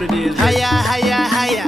what it is. Hiya, hiya, hiya.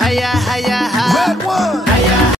Hiya, hiya,